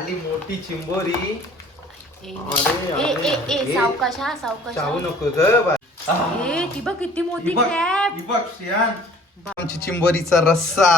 आली मोठी चिंबोरी. ए अरे, ए ए अरे, ए सावकाश हा सावकाश चावू नको ग बा. ए ती बघ किती मोठी बघ, क्रॅब बघ, श्रेयान. आमची चिंबोरीचा रस्सा.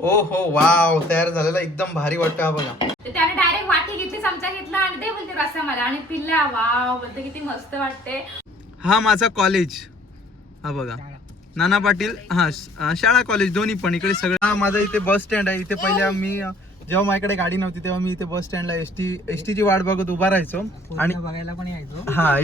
ओ हो वाव तयार झालेला एकदम भारी वाटतं हा बघा. तर त्याने डायरेक्ट वाटी घेतली चमचा घेतला आणि ते बोलते रस्सा मला. आणि पिल्ला वाव बोलते किती मस्त वाटते. हा माझा कॉलेज हा बघा. नाना पाटील हा श- अं, शाळा कॉलेज दोन्ही पण. इकडे सगळं हा माझा इथे बस स्टँड आहे. इथे पहिले आम्ही अं, जेव्हा माझ्याकडे गाडी नव्हती तेव्हा मी इथे बस स्टँडला एस टी एस ची वाट बघत उभा राहायचो. आणि बघायला पण यायचो. हा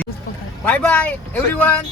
bye bye everyone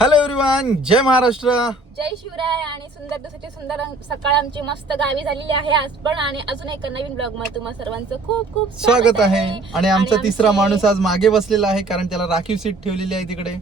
hello everyone जय महाराष्ट्र. जय शिवराय आणि सुंदर दिवसाची सुंदर सकाळ आमची मस्त गावी झालेली आहे आज पण. आणि अजून एक नवीन ब्लॉगमध्ये तुम्हा सर्वांचं खूप खूप स्वागत आहे. आणि आमचा आमचे- तिसरा माणूस आज मागे बसलेला आहे कारण त्याला राखीव सीट ठेवलेली आहे तिकडे.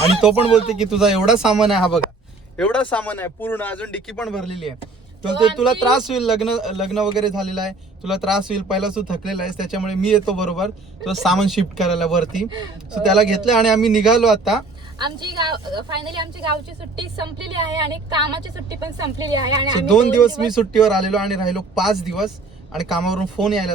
आणि तो पण बोलते की तुझा एवढा सामान आहे हा बघा. एवढा सामान आहे पूर्ण. अजून डिक्की पण भरलेली आहे. तो ते तुला त्रास होईल लग्न लग्न वगैरे झालेलं आहे. तुला त्रास होईल पहिला तू थकलेला आहेस त्याच्यामुळे मी येतो बरोबर. तुला सामान शिफ्ट करायला वरती. सो त्याला घेतलं आणि आम्ही निघालो आता. आमची गाव फायनली आमची गावची सुट्टी संपलेली आहे आणि कामाची सुट्टी पण संपलेली आहे आणि So दोन दिवस मी सुट्टीवर आलेलो आणि राहिलो पाच दिवस. आणि कामावरून फोन यायला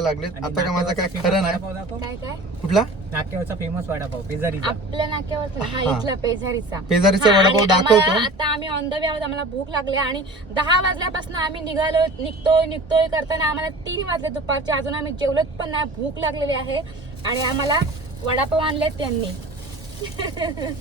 लागलेत. आणि आता का माझा काय नाक्यावरचा खरं नाही. काय काय? कुठला? नाक्यावरचा फेमस वडापाव पेजारीचा आपल्या नाक्यावर हा. इथला पेझारीचा. पेजारीचा हा, वडापाव आणि दाखवतो. आम्हाला- आता आम्ही ऑन द वे आहोत आम्हाला भूक लागली आणि दहा वाजल्यापासून आम्ही निघालो निघतोय निघतोय करताना आम्हाला तीन वाजले दुपारचे. अजून आम्ही जेवलोत पण नाही भूक लागलेली आहे. आणि आम्हाला वडापाव आणलेत त्यांनी.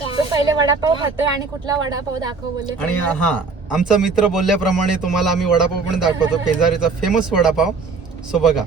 तो पहिले वडापाव खातोय आणि कुठला वडापाव दाखव बोलले आणि हा आमचा मित्र बोलल्याप्रमाणे तुम्हाला आम्ही वडापाव पण दाखवतो. पेजारीचा फेमस वडापाव. सो बघा.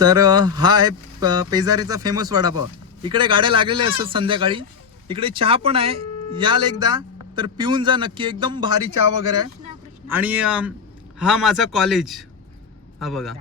तर हा आहे पेजारीचा फेमस वडापाव. इकडे गाड्या लागलेल्या असतात संध्याकाळी. इकडे चहा पण आहे. याल एकदा. तर पिऊन जा नक्की. एकदम भारी चहा वगैरे आहे. आणि हा माझा कॉलेज हा बघा.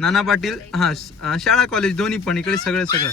नाना पाटील हा शाळा कॉलेज दोन्ही पण. इकडे सगळं सगळं.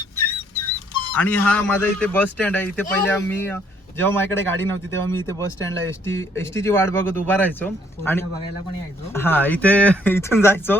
आणि हा माझा इथे बस स्टँड आहे. इथे पहिले आम्ही जेव्हा माझ्याकडे गाडी नव्हती तेव्हा मी इथे बस स्टँडला एस टी एस ची वाट बघत उभा राहायचो. आणि बघायला पण यायचो. हा इथे इथून जायचो.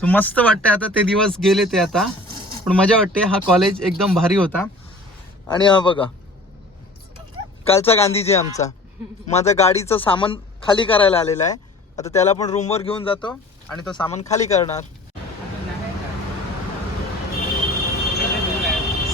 सो मस्त वाटते आता ते दिवस गेले ते आता. पण मजा वाटते हा कॉलेज एकदम भारी होता. आणि हा बघा कालचा गांधीजी आमचा. माझं गाडीचं सामान खाली करायला आलेलं आहे. आता त्याला पण रूमवर घेऊन जातो आणि तो सामान खाली करणार.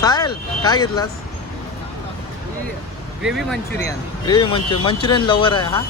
साहेल काय घेतलास? Gravy Manchurian. Gravy Manchurian Manchurian lover आहे हा.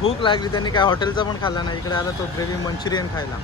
भूक लागली त्यांनी काय हॉटेलचा पण खाल्ला नाही. इकडे आला तो ग्रेव्ही मंचुरियन खायला.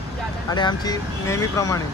आणि आमची नेहमीप्रमाणे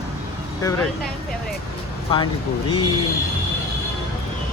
फेवरेट फेवरेट पाणीपुरी.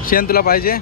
शेण तुला पाहिजे?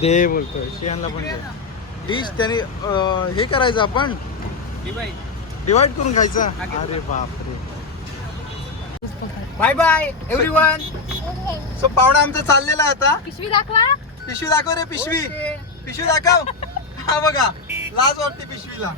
दे बोलतोय. शेणला पण डिश त्याने हे करायचं आपण? डिवाइड करून खायचं? अरे बापरे. बाय बाय एव्हरीवन सो पाहुणा आमचा चाललेला आहे आता. पिशवी दाखवा. पिशवी दाखव रे पिशवी. पिशवी दाखव. हा बघा लाज वाटते पिशवीला.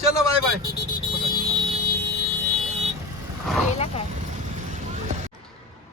चलो बाय बाय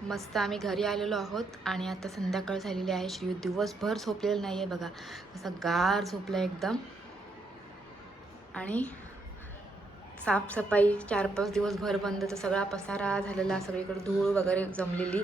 मस्त आम्ही घरी आलेलो आहोत आणि आता संध्याकाळ झालेली आहे. श्री दिवसभर झोपलेलं नाही आहे बघा. असा गार झोपला एकदम. आणि साफसफाई चार पाच दिवस भर बंद तर सगळा पसारा झालेला सगळीकडे धूळ वगैरे जमलेली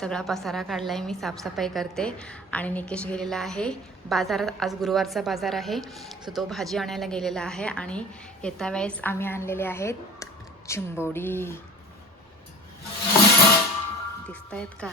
सगळा पसारा काढला आहे मी साफसफाई करते. आणि निकेश गेलेला आहे. बाजारात आज गुरुवारचा बाजार आहे. सो तो भाजी आणायला गेलेला आहे आणि येत्या वेळेस आम्ही आणलेले आहेत चिंबोडी. दिसत आहेत का?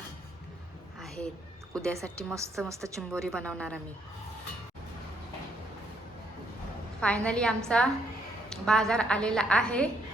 आहेत. उद्यासाठी मस्त मस्त चिंबोरी बनवणार आम्ही. फायनली आमचा बाजार आलेला आहे.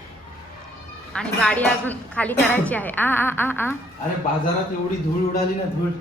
आणि गाडी अजून खाली करायची आहे. आ आ आ आ. अरे बाजारात एवढी धूळ उडाली ना धूळ.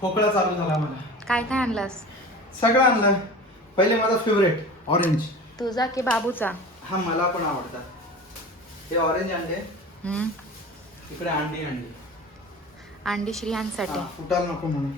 खोकला चालू झाला मला. काय काय आणलास? सगळं आणलं. पहिले माझा फेवरेट ऑरेंज तुझा की बाबूचा? हा मला पण आवडतात. हे ऑरेंज अंडे. हम्म. इकडे अंडी अंडी. अंडी श्रीयांसाठी. हा, फुटायला नको म्हणून.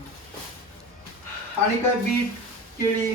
आणि काय बीट केळी?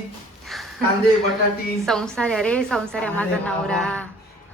कांदे बटाटी. संसार आहे रे संसार आहे माझा अरे नवरा.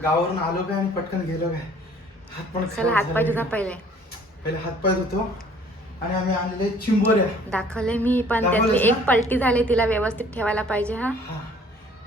गावावरून आलो काय आणि पटकन गेलो काय? हात पण चल हात पाय. तुझा पहिले. पहिले हात पाय धुतो आणि आम्ही आणलेले चिंबोऱ्या. दाखवले मी पण त्यातली एक? पलटी झाली तिला व्यवस्थित ठेवायला पाहिजे हा. हा.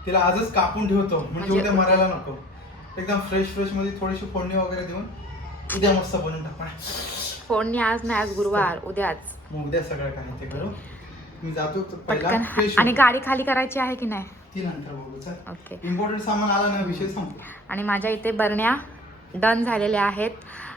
तिला आजच कापून ठेवतो. म्हणजे म्हणजे उद्या मरायला नको. एकदम फ्रेश फ्रेशमध्ये थोडीशी फोडणी वगैरे देऊन उद्या मस्त बनवून टाकणार फोडणी आज नाही आज गुरुवार. उद्याच. मग उद्या सगळं काय ते करू. मी जातो पहिला पटकन आणि गाडी खाली करायची आहे की नाही? ती नंतर बघू चल. ओके. इम्पॉर्टंट सामान आला ना विषय संपला. आणि माझ्या इथे बरण्या डन झालेल्या आहेत.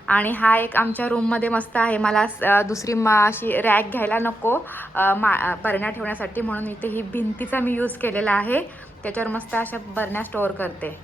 आणि हा एक आमच्या रूममध्ये मस्त आहे. मला अ, दुसरी मा अशी रॅक घ्यायला नको. अ, मा अ, बरण्या ठेवण्यासाठी म्हणून इथे ही भिंतीचा मी यूज केलेला आहे. त्याच्यावर मस्त अशा बरण्या स्टोअर करते.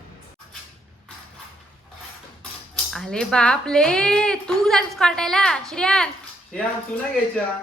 आले बापले! तू जातोस काटायला श्रेयान. श्रेया तू नाही घ्यायच्या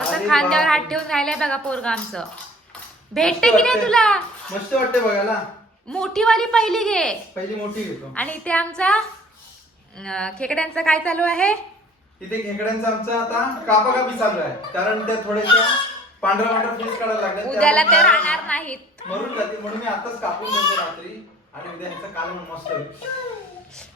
अरे खांद्यावर. हात ठेवून राहिलाय बघा पोरगा आमचं. भेटते की नाही. तुला? मस्त वाटते बघायला. मोठी वाली पहिली घे. पहिली मोठी घेतो. आणि इथे आमचा अं, खेकड्यांचं काय चालू आहे? इथे खेकड्यांचा आमचा आता कापाकापी चालू आहे. कारण त्या थोड्याशा पांढरा पांढरा पीस काढायला लागल्या उद्याला ते राहणार नाहीत. मरून जाते म्हणून मी आताच कापून देतो रात्री. आणि उद्या ह्याचं काल म्हणून मस्त होईल.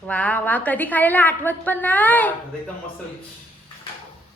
वा वा. कधी खायला आठवत पण नाही. एकदम मस्त होईल.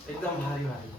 एकदम भारी भारी.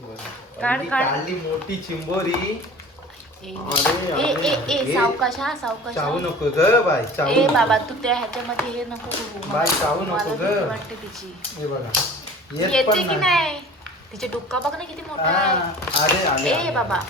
काढ, काढ. काढली मोठी चिंबोरी ए अरे, ए अरे, ए अरे. सावकाश हा सावकाश चावू हा. नको ग बाय चावू ए नको. बाबा तू त्या ह्याच्यामध्ये हे नको करू बाई, चावू नको मला ग. वाटते तिची हे बघा येत येते पण की नाही तिचे डुक्का बघ ना किती मोठा आहे हा, आले ए आले. बाबा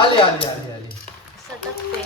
आले आले आले आले सटकते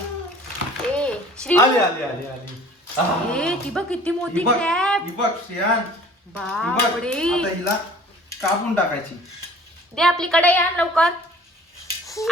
ए श्री आले आले आले आले आह. ए ती बघ किती मोठी ही बघ, क्रॅब ही बघ, श्रेयान. ही बघ. बापरे आता हिला कापून टाकायची दे आपली कढई आण लवकर.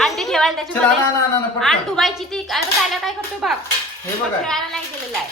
अंडी ठेवायला चला ना त्याच्यामध्ये ना ना ना आण पटकन. डुबायची ती. अरे बघ, त्याला काय करतो बघ. हे बघ. खेळायला नाही दिलेला आहे.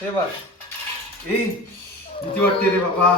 हे बघ. ए भीती वाटते रे बाबा.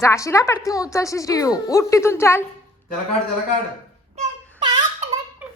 जाशीला पडती उचलशी श्री उठ तिथून चाल. त्याला काढ त्याला काढ.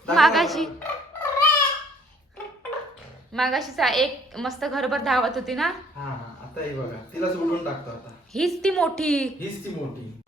मागाशी. मागाशी चा- एक मस्त घरभर धावत होती ना? हा हा. आता हे बघा. तिला सोडून टाकतो आता. हीच ती मोठी. हीच ती मोठी.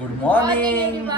गुड मॉर्निंग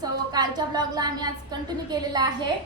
सो कालच्या ब्लॉगला आम्ही आज कंटिन्यू केलेला आहे.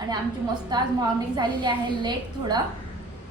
आणि आमची मस्त आज मॉर्निंग झालेली आहे. लेट थोडं.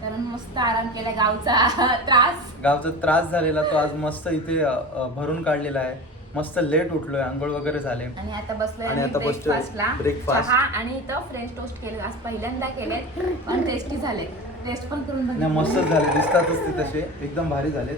कारण मस्त आराम केला गावचा त्रास. गावचा त्रास झालेला तो आज मस्त इथे अ, भरून काढलेला आहे. मस्त लेट उठलोय. आंघोळ वगैरे झाले. आणि आता बसलोय आणि आता बसतोय ब्रेकफास्टला breakfast. चहा आणि इथं फ्रेंच टोस्ट केले. आज पहिल्यांदा केलेत पण टेस्टी झाले. टेस्ट पण करून नाही बघितले. मस्त झाले. दिसतातच ते तसे. एकदम भारी झालेत.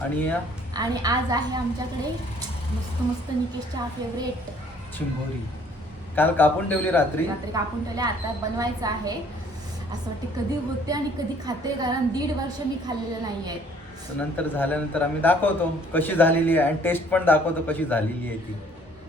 आणि आणि आज आहे आमच्याकडे मस्त मस्त निकेश चहा फेवरेट चिंबोरी. काल कापून ठेवली रात्री. रात्री कापून ठेवले आता बनवायचं आहे. असं वाटते कधी होते आणि कधी खाते कारण दीड वर्ष मी खाल्लेलं नाही आहे तर नंतर झाल्यानंतर आम्ही दाखवतो कशी झालेली आहे आणि टेस्ट पण दाखवतो कशी झालेली आहे ती.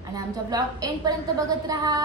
आणि आमचा ब्लॉग एंड पर्यंत बघत राहा.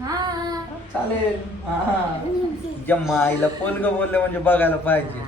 हा. चालेल. हा. तुझ्या माईला पोलग बोललं म्हणजे बघायला पाहिजे.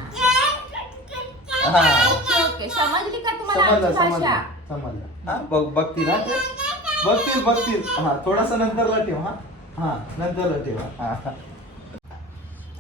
हा. ओके ओके समजली का तुम्हाला समजलं आमची समजलं भाषा? समजलं हा बघ बघतील हा ते. बघतील बघतील. हा थोडासा नंतरला ठेव हा. हा नंतरला ठेव. हा हा.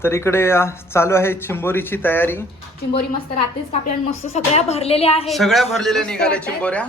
तर इकडे चालू आहे चिंबोरीची तयारी. चिंबोरी मस्त रात्रीच कापल्या आणि मस्त सगळ्या भरलेल्या आहेत. सगळ्या भरलेल्या मस्त निघाल्या. चिंबोऱ्या.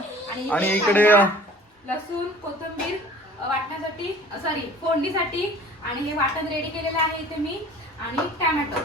आणि इकडे कांदा, लसूण कोथिंबीर अ, वाटण्यासाठी सॉरी फोडणीसाठी. आणि हे वाटण रेडी केलेलं आहे इथे मी. आणि टॅमॅटो.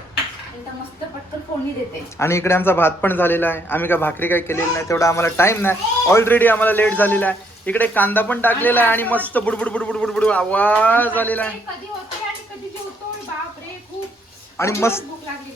नंतर मस्त पटकन फोडणी देते. आणि इकडे आमचा भात पण झालेला आहे. आम्ही काय भाकरी काय केलेली नाही तेवढा आम्हाला टाइम नाही. ऑलरेडी आम्हाला लेट झालेला आहे. इकडे कांदा पण टाकलेला आहे आणि मस्त बुडबुड बुडबुड बुडबुड आवाज आलेला आहे कधी होते आणि कधी जेवतोय बापरे खूप आणि खूपच मस्त.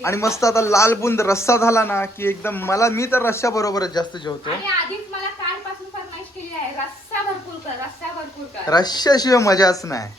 आणि मस्त आता लाल बुंद रस्सा झाला ना की एकदम मला मी तर रस्सा बरोबरच जास्त जेवतो. आणि आधीच मला कालपासून फरमाईश केली आहे रस्सा भरपूर कर रस्सा भरपूर कर. रश्श्याशिवाय मजाच नाही.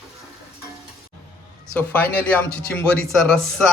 सो फायनली आमची चिंबोरीचा रस्सा.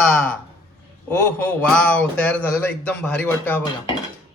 ओ हो वाव तयार झालेला एकदम भारी वाटतं हा बघा.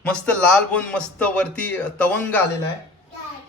मस्त लाल बोन मस्त वरती तवंग आलेला आहे.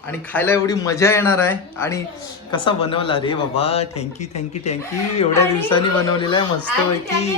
आणि खायला एवढी मजा येणार आहे. आणि कसा बनवला रे बाबा. थँक्यू थँक्यू थँक्यू एवढ्या दिवसांनी बनवलेला आहे मस्त पैकी.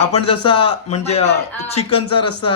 आपण जसा म्हणजे चिकनचा रस्सा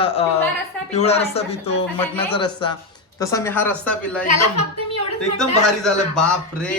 पिवळा रस्सा पितो, मटणाचा रस्सा. तसा मी हा रस्सा पिला. एकदम एकदम भारी झालं. बाप रे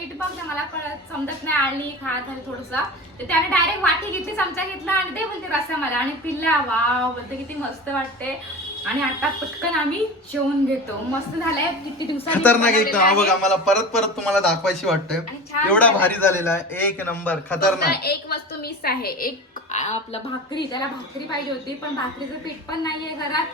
मीठ बघ ना मला कळत समजत नाही आळणी खात आहे थोडस. तर त्याने डायरेक्ट वाटी घेतली चमचा घेतला आणि ते बोलते रस्सा मला. आणि पिल्ला वाव बोलते किती मस्त वाटते. आणि आता पटकन आम्ही जेवून घेतो. मस्त झालंय किती दिवसांनी खतरनाक एकदम हा बघ आहे. आम्हाला परत परत तुम्हाला दाखवायची वाटतंय. आणि छान एवढा झालं. भारी झालेला आहे. एक नंबर खतरनाक. एक वस्तू मिस आहे. एक आपलं भाकरी त्याला भाकरी पाहिजे होती पण भाकरीचं पीठ पण नाहीये घरात.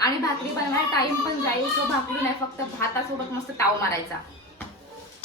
आणि भाकरी बनवायला टाइम पण जाईल सो भाकरी नाही फक्त भातासोबत मस्त ताव मारायचा.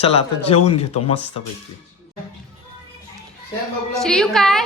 चला आता जेवून घेतो मस्त पैकी श्रीयू काय?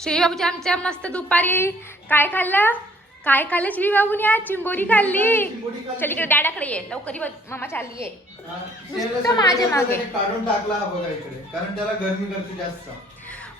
श्री बाबूच्या आमच्या मस्त दुपारी काय खाल्लं काय खाल्लं श्री बाबूने आज चिंबोरी खाल्ली. चल इकडे डॅडाकडे ये लवकर मामा चालली ये नुसतं माझ्या मागे. त्याने काढून टाकला बघा इकडे कारण त्याला गरमी करते जास्त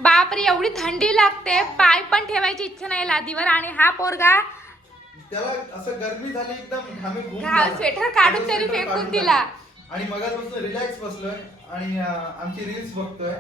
बापरे एवढी थंडी लागते पाय पण ठेवायची इच्छा नाही लादीवर आणि हा पोरगा त्याला असं गरमी झाली एकदम. स्वेटर काढून तरी फेकून दिला. आणि मगापासून रिलॅक्स बसलोय आणि आमची रील्स बघतोय.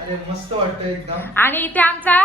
अरे मस्त वाटतंय एकदम. आणि इथे आमचा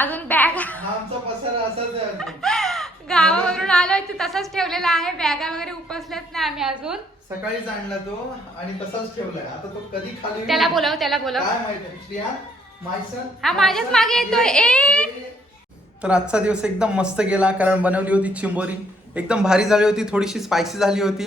अजून बॅग हा आमचा पसारा असाच आहे अजून. गावावरून आलोय तो तसाच ठेवलेला आहे. बॅगा वगैरे उपसल्यात नाही आम्ही अजून. सकाळीच आणला तो आणि तसाच ठेवलाय. आता तो कधी खाली होईल? त्याला बोलव त्याला बोलव. काय माहिती श्रिया माय सन हा माझ्याच मागे येतोय. ए तर आजचा दिवस एकदम मस्त गेला कारण बनवली होती चिंबोरी. एकदम भारी झाली होती थोडीशी स्पायसी झाली होती.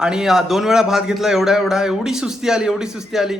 आणि दोन वेळा भात घेतला एवढा एवढा एवढी सुस्ती आली एवढी सुस्ती आली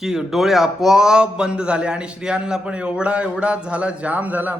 की डोळे आपोआप बंद झाले आणि श्रियांना पण एवढा एवढा झाला जाम झाला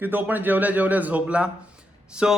की तो पण जेवल्या जेवल्या झोपला. सो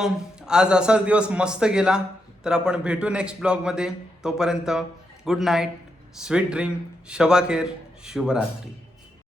आज असाच दिवस मस्त गेला. तर आपण भेटू नेक्स्ट ब्लॉगमध्ये तोपर्यंत गुड नाईट स्वीट ड्रीम शबाखेर शुभरात्री.